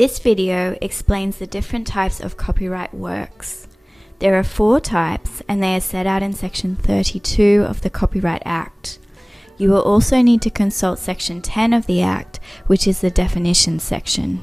This video explains the different types of copyright works. There are four types and they are set out in section 32 of the Copyright Act. You will also need to consult section 10 of the Act, which is the definitions section.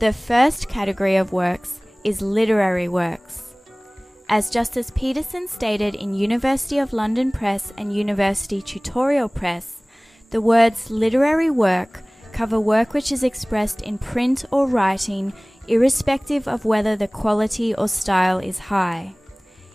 The first category of works is literary works. As Justice Peterson stated in University of London Press and University Tutorial Press, the words literary work cover work which is expressed in print or writing, irrespective of whether the quality or style is high.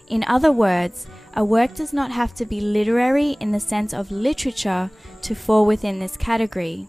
In other words, a work does not have to be literary in the sense of literature to fall within this category.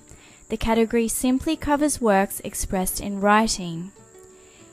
The category simply covers works expressed in writing.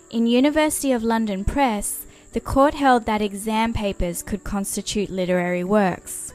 In University of London Press, the court held that exam papers could constitute literary works.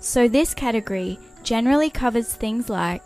So this category generally covers things like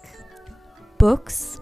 books,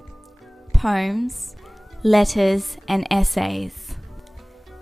poems, letters, and essays.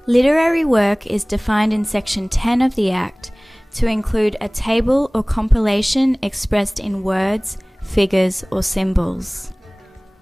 Literary work is defined in Section 10 of the Act to include a table or compilation expressed in words, figures, or symbols.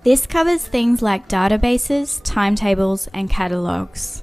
This covers things like databases, timetables, and catalogues.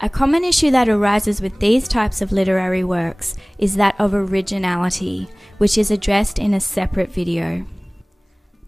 A common issue that arises with these types of literary works is that of originality, which is addressed in a separate video.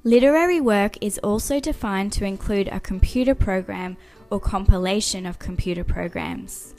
Literary work is also defined to include a computer program or compilation of computer programs.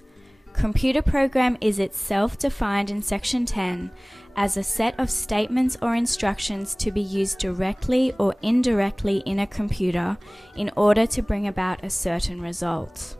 Computer program is itself defined in Section 10 as a set of statements or instructions to be used directly or indirectly in a computer in order to bring about a certain result.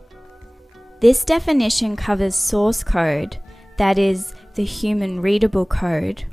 This definition covers source code, that is, the human readable code,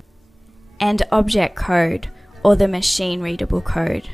and object code, or the machine readable code.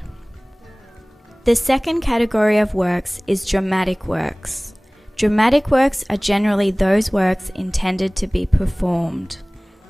The second category of works is dramatic works. Dramatic works are generally those works intended to be performed.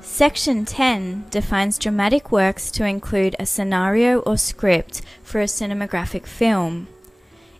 Section 10 defines dramatic works to include a scenario or script for a cinematographic film.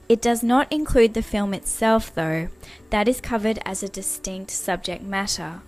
It does not include the film itself, though, that is covered as a distinct subject matter.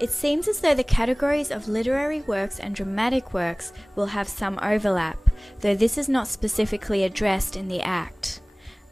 It seems as though the categories of literary works and dramatic works will have some overlap, though this is not specifically addressed in the Act.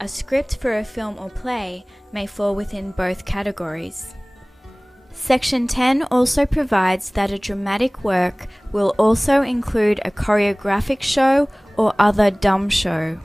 A script for a film or play may fall within both categories. Section 10 also provides that a dramatic work will also include a choreographic show or other dumb show.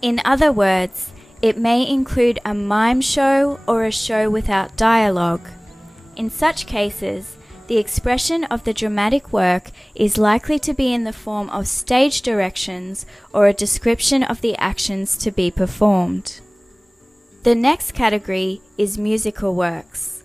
In other words, it may include a mime show or a show without dialogue. In such cases, the expression of the dramatic work is likely to be in the form of stage directions or a description of the actions to be performed. The next category is musical works.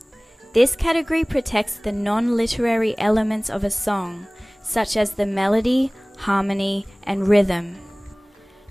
This category protects the non literary elements of a song, such as the melody, harmony, and rhythm.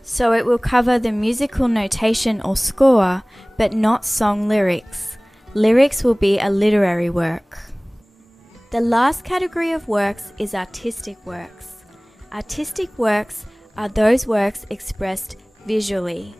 So it will cover the musical notation or score, but not song lyrics. Lyrics will be a literary work. The last category of works is artistic works. Artistic works are those works expressed visually.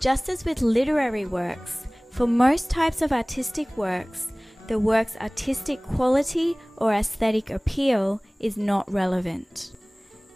Just as with literary works, for most types of artistic works, the work's artistic quality or aesthetic appeal is not relevant.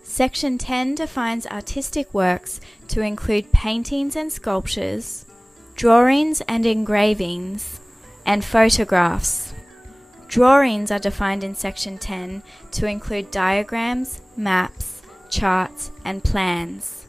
Section 10 defines artistic works to include paintings and sculptures, drawings and engravings, and photographs. Drawings are defined in section 10 to include diagrams, maps, charts, and plans.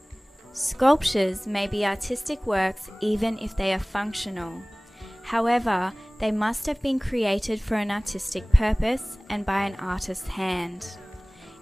Sculptures may be artistic works even if they are functional. However, they must have been created for an artistic purpose and by an artist's hand.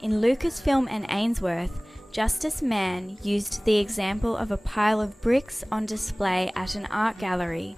In Lucasfilm and Ainsworth, Justice Mann used the example of a pile of bricks on display at an art gallery.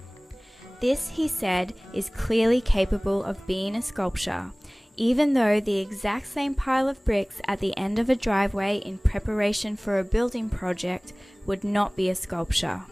This, he said, is clearly capable of being a sculpture, even though the exact same pile of bricks at the end of a driveway in preparation for a building project would not be a sculpture.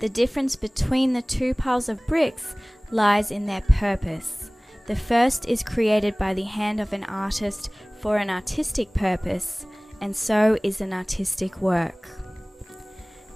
The difference between the two piles of bricks lies in their purpose. The first is created by the hand of an artist for an artistic purpose, and so is an artistic work.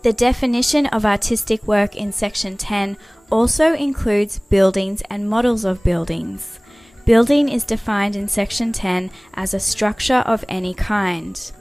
The definition of artistic work in section 10 also includes buildings and models of buildings. Building is defined in section 10 as a structure of any kind.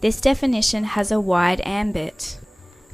This definition has a wide ambit.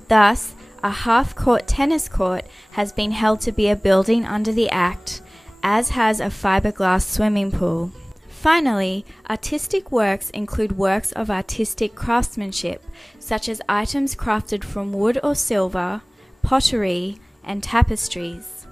Thus, a half court tennis court has been held to be a building under the Act, as has a fiberglass swimming pool. Finally, artistic works include works of artistic craftsmanship, such as items crafted from wood or silver, pottery, and tapestries.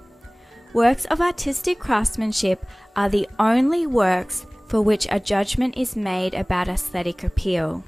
Works of artistic craftsmanship are the only works for which a judgment is made about aesthetic appeal.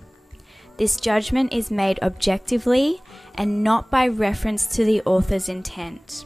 This judgment is made objectively and not by reference to the author's intent.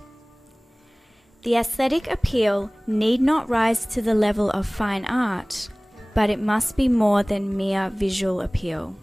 The aesthetic appeal need not rise to the level of fine art, but it must be more than mere visual appeal.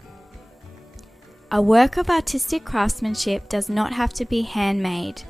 A work of artistic craftsmanship does not have to be handmade.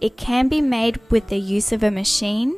It can be made with the use of a machine,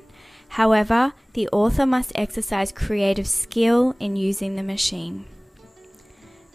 however, the author must exercise creative skill in using the machine.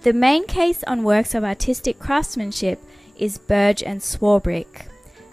The main case on works of artistic craftsmanship is Burge and Swarbrick.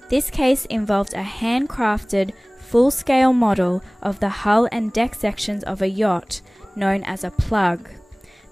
This case involved a handcrafted, full scale model of the hull and deck sections of a yacht known as a plug.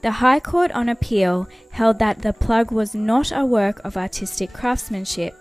The High Court on Appeal held that the plug was not a work of artistic craftsmanship.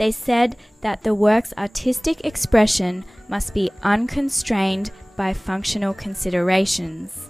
They said that the work's artistic expression must be unconstrained by functional considerations.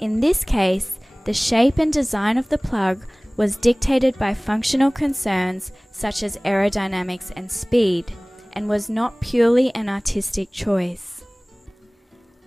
In this case, the shape and design of the plug was dictated by functional concerns such as aerodynamics and speed, and was not purely an artistic choice.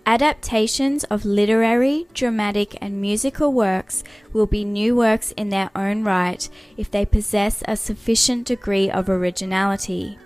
Adaptations of literary, dramatic, and musical works will be new works in their own right if they possess a sufficient degree of originality.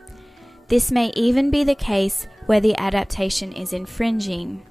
This may even be the case where the adaptation is infringing.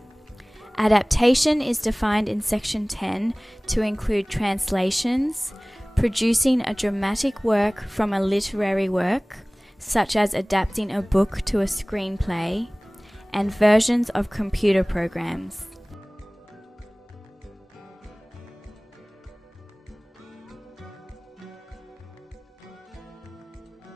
Adaptation is defined in Section 10 to include translations, producing a dramatic work from a literary work, such as adapting a book to a screenplay, and versions of computer programs.